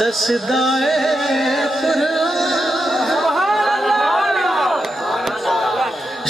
दसदाए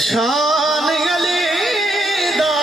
शान अली दा।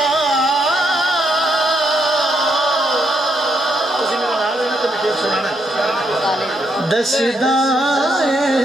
दसदाए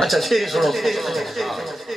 अच्छा फिर सुनो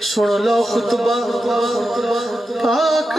सुन लो खुतबा, पाक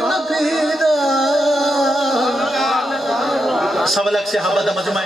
सवलक से मजमा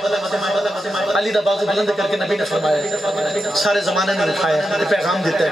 अली बुलंद करके नबी ने फरमाया सारे जमाने ने उठाया पैगाम देता है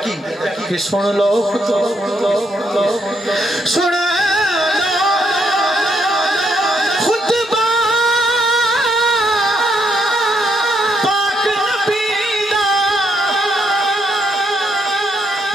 कि सुन लो खुतबा, सुन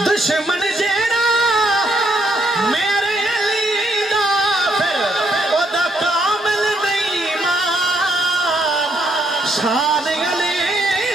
दुश्मन जेड़ा मेरे नहीं मान शान अली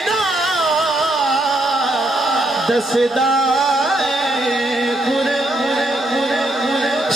दा दसदा ऐ खुर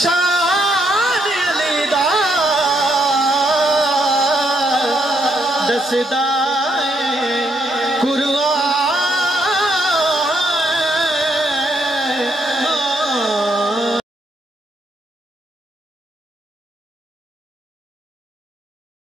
शान दसदा